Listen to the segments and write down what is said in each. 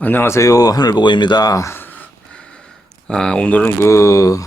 안녕하세요. 하늘보고입니다. 아, 오늘은 그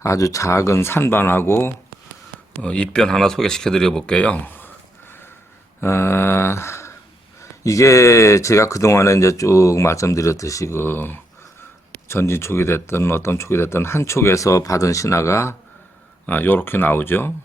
아주 작은 산반하고 어, 입변 하나 소개시켜 드려 볼게요. 아, 이게 제가 그동안에 이제 쭉 말씀드렸듯이 그 전진 촉이 됐든 어떤 촉이 됐든 한 촉에서 받은 신화가 아, 요렇게 나오죠.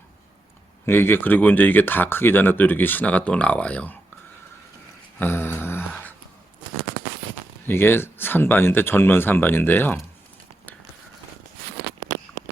이게 그리고 이제 이게 다 크기 전에 또 이렇게 신화가 또 나와요. 이게 산반인데 전면 산반인데요.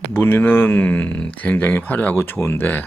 무늬는 굉장히 화려하고 좋은데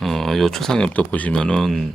어, 요 초상엽도 보시면은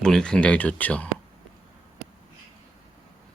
무늬 굉장히 좋죠.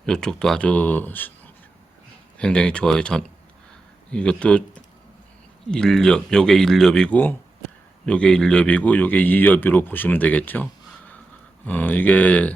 요쪽도 아주 굉장히 좋아요. 전 이것도 일엽, 요게 일엽이고 요게 일엽이고 요게 이엽으로 보시면 되겠죠. 어, 이게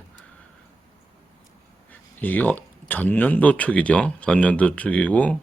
이게 어- 전년도 축이죠. 전년도 축이고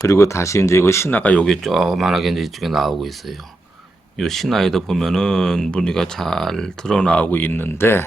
그리고 다시 이제 이거 신화가 여기 조그만하게 이제 이쪽에 나오고 있어요. 이 신화에도 보면은 무늬가 잘 드러나오고 있는데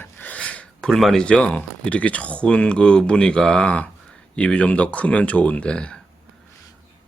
불만이죠. 이렇게 좋은 그 무늬가 입이 좀 더 크면 좋은데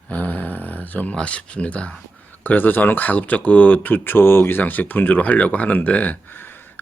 아, 좀 아쉽습니다. 그래서 저는 가급적 그 두 촉 이상씩 분주를 하려고 하는데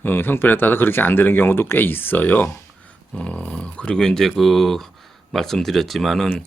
어, 형편에 따라 그렇게 안 되는 경우도 꽤 있어요. 어, 그리고 이제 그 말씀드렸지만은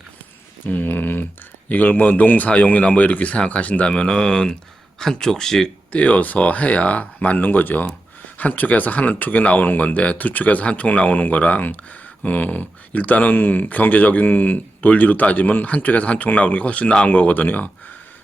음, 이걸 뭐 농사용이나 뭐 이렇게 생각하신다면은 한쪽씩 떼어서 해야 맞는 거죠. 한쪽에서 한 쪽이 나오는 건데 두 쪽에서 한 쪽 나오는 거랑 어, 일단은 경제적인 논리로 따지면 한쪽에서 한 쪽 나오는 게 훨씬 나은 거거든요.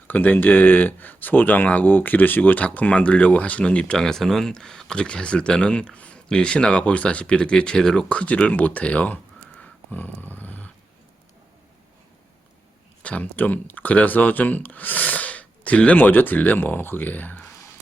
근데 이제 소장하고 기르시고 작품 만들려고 하시는 입장에서는 그렇게 했을 때는 이 신화가 보시다시피 이렇게 제대로 크지를 못해요. 참좀 그래서 좀 딜레머죠 딜레머 그게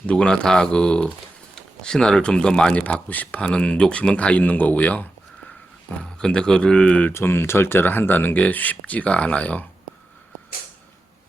누구나 다 그 신화를 좀 더 많이 받고 싶어하는 욕심은 다 있는 거고요. 아, 근데 그거를 좀 절제를 한다는 게 쉽지가 않아요.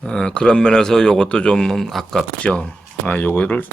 어, 그런 면에서 요것도 좀 아깝죠. 아, 요거를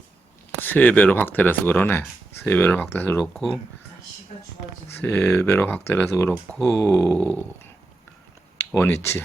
세 배로 확대를 해서 그러네. 세 배로 확대해서 그렇고, 세 배로 확대를 해서 그렇고, 원위치.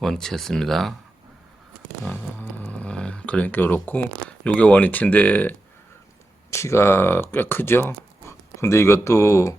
원위치 했습니다. 아, 그러니까 그렇고, 요게 원위치인데, 키가 꽤 크죠? 근데 이것도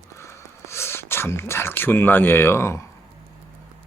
참 잘 키운 난이에요.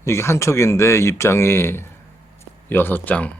이게 한 촉인데 입장이 여섯 장.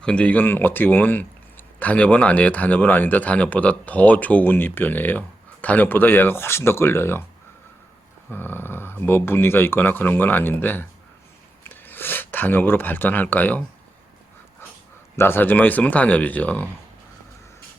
근데 이건 어떻게 보면 단엽은 아니에요. 단엽은 아닌데 단엽보다 더 좋은 입변이에요. 단엽보다 얘가 훨씬 더 끌려요. 아, 뭐 무늬가 있거나 그런 건 아닌데 단엽으로 발전할까요? 나사지만 있으면 단엽이죠.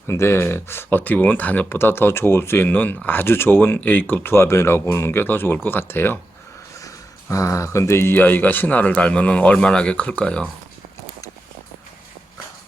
근데 어떻게 보면 단엽보다 더 좋을 수 있는 아주 좋은 A급 두화변이라고 보는 게 더 좋을 것 같아요. 아, 근데 이 아이가 신화를 달면은 얼마나게 클까요?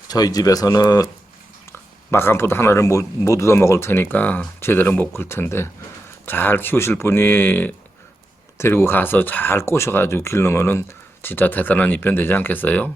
저희 집에서는 막간포도 하나를 못, 못 얻어 먹을 테니까 제대로 못 클 텐데 잘 키우실 분이 데리고 가서 잘 꼬셔가지고 기르면은 진짜 대단한 입변 되지 않겠어요?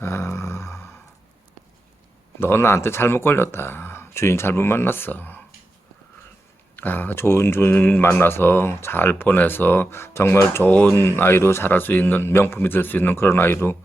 아, 너 나한테 잘못 걸렸다. 주인 잘못 만났어. 아, 좋은 주인 만나서 잘 보내서 정말 좋은 아이로 자랄 수 있는 명품이 될 수 있는 그런 아이로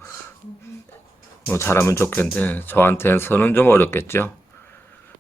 어, 자라면 좋겠는데 저한테서는 좀 어렵겠죠.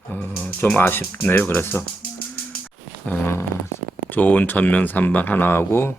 어, 좀 아쉽네요. 그래서 어, 좋은 전면 3반 하나하고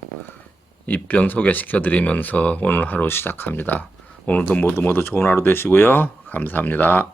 입변 소개시켜 드리면서 오늘 하루 시작합니다. 오늘도 모두 모두 좋은 하루 되시고요. 감사합니다.